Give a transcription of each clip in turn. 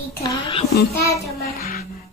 ดีครับอืมก้าจะมา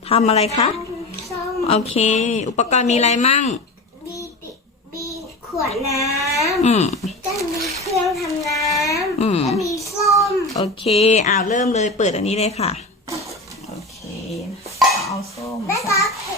ทำอะไรคะทำส้มโอเค อุปกรณ์มีอะไรมั่งบีบีขวดน้อืมำก็มีเครื่องทำน้อืมำก็มีส้มโอเคอ่าเริ่มเลยเปิดอันนี้เลยค่ะ โอเคเอาเอาส้มแม่ใส่ก็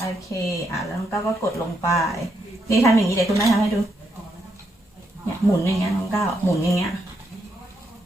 โอเคอะแล้วน้องก้าวก็กดลงไป นี่ทำอย่างนี้เดี๋ยวคุณแม่ทำให้ดู เนี่ยหมุนอย่างเงี้ยน้องก้าวหมุนอย่างเงี้ย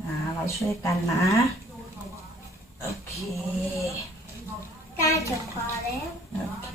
อ่าเราช่วยกันนะโอ เคก้าจะพอแล้วโอเค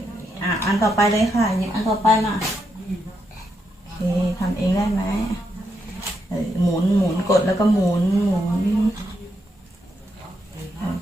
อะอันต่อไปเลยค่ะเนี่ยอันต่อไปมาโอเคทำเองได้ไหมเออหมุนหมุนกดแล้วก็หมุนหมุน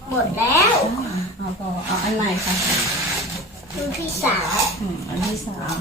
หมดแล้วเอาต่อเอาอันไหนคะมือที่สามอืมอันที่สาม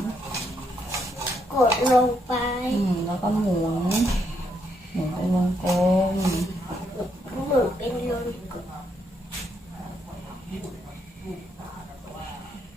กดลงไปอืมแล้วก็หมุนหมุนเป็นวงกลม หมุนเป็นลงกด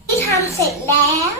ที่ทำเสร็จแล้ว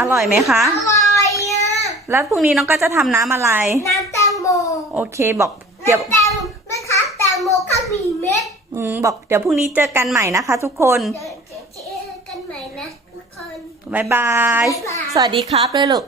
อร่อยไหมคะ อร่อยอะ แล้วพรุ่งนี้น้องก็จะทำน้ำอะไร น้ำแตงโม โอเคบอกเดี๋ยวน้ำแตงแม่คะแตงโมก็มีเม็ดอืมบอกเดี๋ยวพรุ่งนี้เจอกันใหม่นะคะ ทุกคนเจอเจอเจอกันใหม่นะทุกคนบ๊ายบายบ๊ายบาย สวัสดีครับด้วยลูก